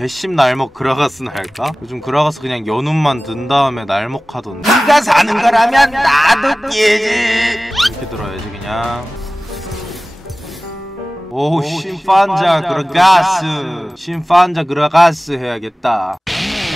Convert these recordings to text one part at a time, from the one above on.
개심 날먹 그라가스나 할까? 요즘 그라가스 그냥 연운만 든 다음에 날먹 하던데. 네가 사는 거라면 나도 끼지. 이렇게 들어야지 그냥. 오 심판자 그라가스. 심판자 그라가스 해야겠다.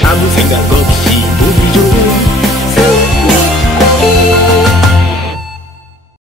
아무 생각 없이 운이 좋은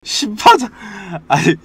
심파자 아니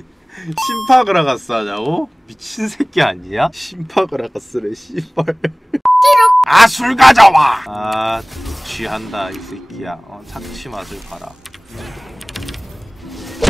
심파그라 가스 하자고? 미친 새끼 아니야? 심파그라 가스래 씨발 아 술 가져와 아 취한다 이 새끼야 어, 착취 맛을 봐라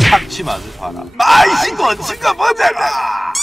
착취 맛을 봐라 아이씨 거친가 보자라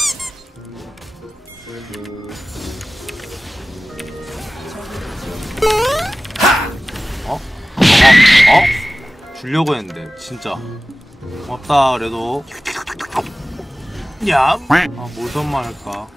어? 어? 어? 주려고 했는데 진짜 고맙다 그래도 야, 아, 뭘 선물할까?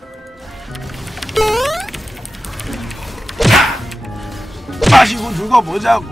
마시고 죽어보자고.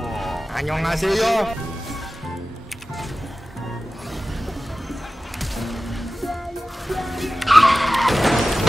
안녕하세요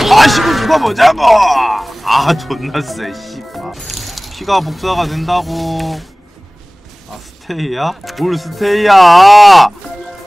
마시고 죽어보자고. 아, 존나 쎄, 씨발. 피가 복사가 된다고. 아, 스테이야? 뭘 스테이야?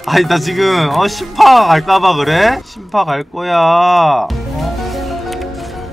아니, 나 지금, 어, 심파 갈까봐 그래? 심파 갈 거야. 어?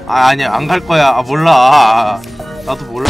아, 아니야, 안갈 거야. 아, 몰라. 아, 나도 몰라.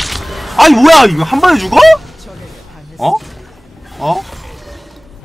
아니, 뭐야, 이거 한 번에 죽어? 어? 어?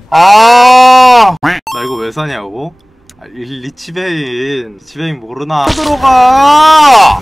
아! 나 이거 왜 사냐고? 아, 리- Lich Bane. Lich Bane 모르나? 들어가!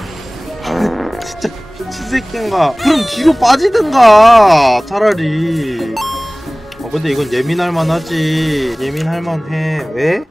진짜 미친 새끼인가. 그럼 뒤로 빠지든가. 차라리. 어, 근데 이건 예민할 만 하지. 예민할 만 해. 왜?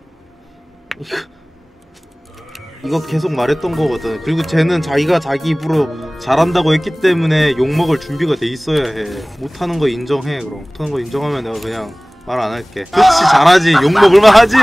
이거, 계속 말했던 거거든. 그리고 쟤는 자기가 자기 입으로 잘한다고 했기 때문에 욕먹을 준비가 돼 있어야 해. 못하는 거 인정해, 그럼. 못하는 거 인정하면 내가 그냥 말 안 할게. 그렇지, 잘하지. 욕먹을만 하지?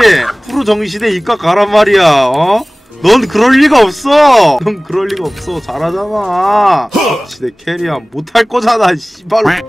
프로 정시대 입각 가란 말이야, 어? 넌 그럴 리가 없어! 넌 그럴 리가 없어. 잘하잖아. 내 캐리야. 못할 거잖아, 씨발.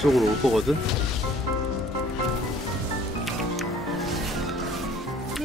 이쪽으로 올 거거든?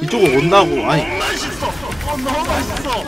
이쪽으로 온다고. 아니. 맛있어. 어, 너무 맛있어.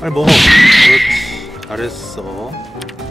빨리 먹어. 그렇지. 잘했어.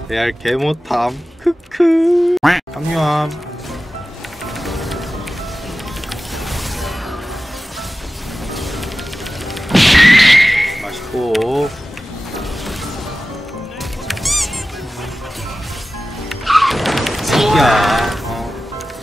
레알 개못함. 크크. 강요함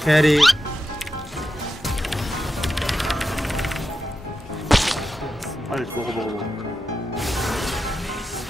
Carry. 빨리 먹어 먹어. 먹어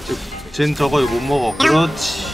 쟤- 쟨 저거 못 먹어. 그렇지.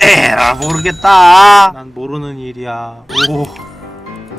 에라 모르겠다. 난 모르는 일이야.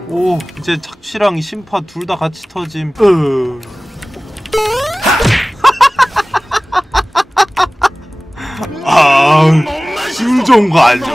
오오 이제 착취랑 심파 둘 다 같이 터짐. 으. 아, 술거 알죠?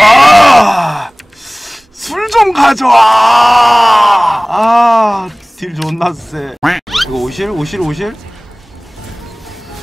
아! 술 좀 가져와! 아, 딜 존나 세. 이거 오실? 오실? 오실?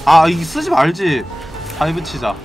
아, 이거 쓰지 말지. 다이브 치자.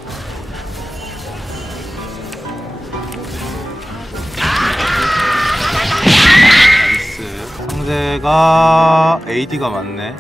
나이스. 상대가 AD가 많네.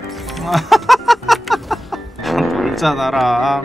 놀자 나랑.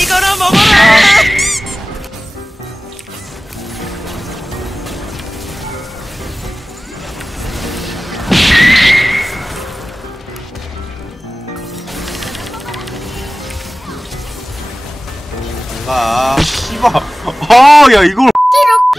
이거나 먹어라 가. 씨발. 아, 야, 이걸.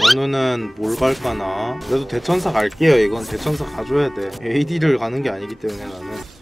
연우는 뭘 갈까나? 그래도 대천사 갈게요. 이건 대천사 가줘야 돼. AD를 가는 게 아니기 때문에 나는.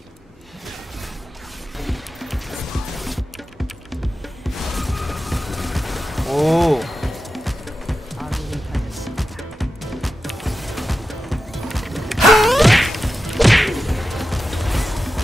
오.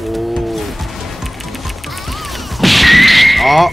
오. 아.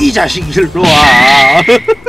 이 자식 일로 와.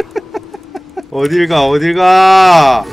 어딜 가, 어딜 가.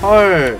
헐.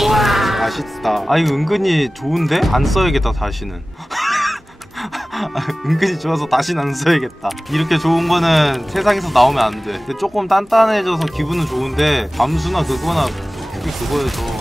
우와! 맛있다. 아, 이거 은근히 좋은데? 안 써야겠다, 다시는. 은근히 좋아서 다시는 안 써야겠다. 이렇게 좋은 거는 세상에서 나오면 안 돼. 근데 조금 단단해져서 기분은 좋은데, 밤수나 그거나, 그게 그거여서.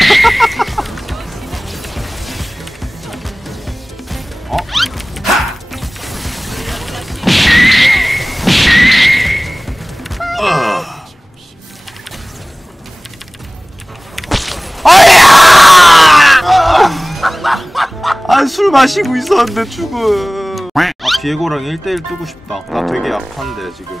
마시고 있었는데 죽음. 아, 비에고랑 1대1 뜨고 싶다. 나 되게 약한데, 지금.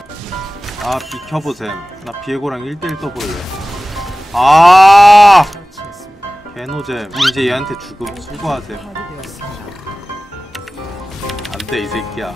아, 비켜보셈. 나 비에고랑 1대1 떠볼래. 아! 개노잼. 이제 얘한테 죽음. 수고하셈. 안 돼, 이 새끼야.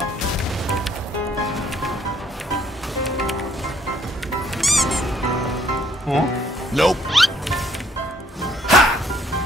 어? Nope.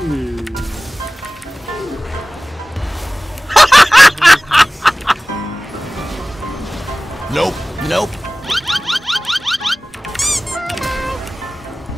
음. Nope. Nope.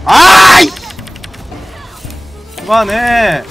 아이! 그만해!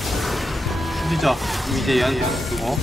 죽이자. 이제 얘한테 그거.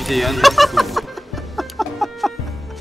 이제 얘한테 그거.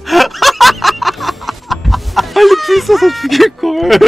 빨리 불 써서 죽일걸.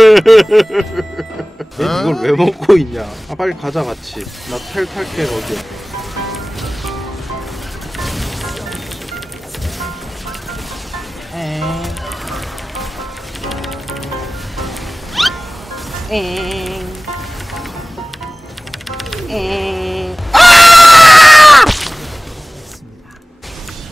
너 이걸 왜 먹고 있냐? 아, 빨리 가자, 같이. 나텔 탈게, 거기.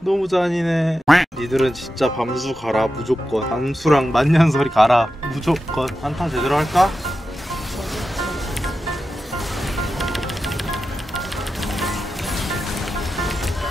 너무 잔인해. 니들은 진짜 밤수 가라 무조건. 밤수랑 만년설이 가라 무조건. 한타 제대로 할까?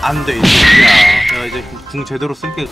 안돼 이 새끼야. 내가 이제 궁 제대로 쓸게.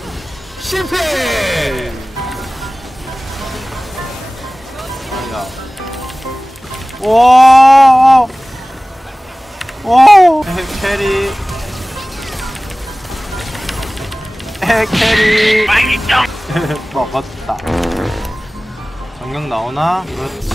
실패. 아니다. 와. 와. 해 캐리. 해 캐리. 먹었다. 정령 나오나? 그렇지.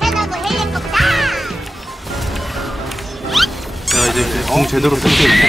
해나무 헬리콥터 내가 이제 궁 제대로 쓸게 이제.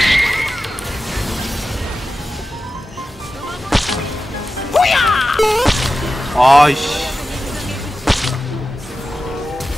아이씨.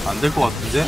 안 될 것 같은데?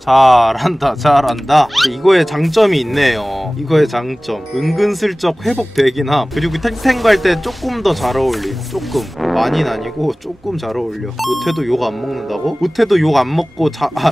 잘한다, 잘한다. 이거에 장점이 있네요. 이거의 장점. 은근슬쩍 회복되긴 함. 그리고 탱탱 갈 때 조금 더 잘 어울리. 조금. 많이는 아니고 조금 잘 어울려. 못해도 욕 안 먹는다고? 못해도 욕 안 먹고 자, 아,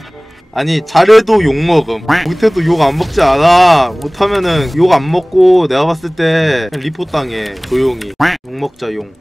아니 잘해도 욕 먹음. 못해도 욕 안 먹지 않아. 못하면은 욕 안 먹고 내가 봤을 때 리포 당해 조용히. 욕 먹자 용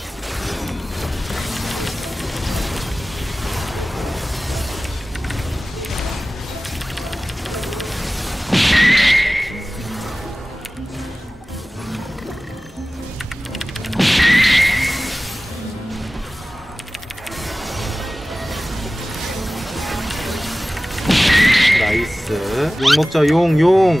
용 먹자 용 용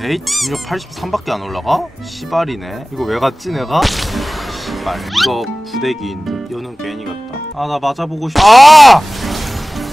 에잇 중력 83밖에 안 올라가? 시발이네 이거 왜 갔지 내가? 시발 이거 부대기인 여는 괜히 갔다 아 나 맞아보고 싶 아!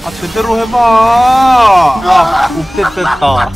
아 제대로 해봐 아 옵대 뺐다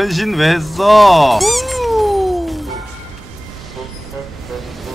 변신 왜 했어?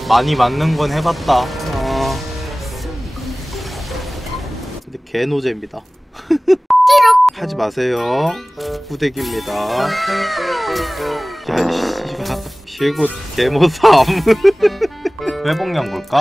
많이 맞는 건 해봤다. 어. 근데 개노잼이다. 하지 마세요. 후대기입니다. 야, 씨발. 피해고 개모삼. 회복량 볼까?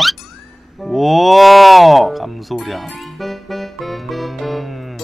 오! 깜소량. 음,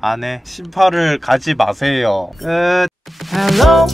안에 심파를 가지 마세요. 끝. Hello,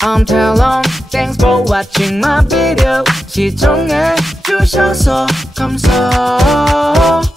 I'm Talon. Thanks for watching my video. 시청해 주셔서 감사합니다.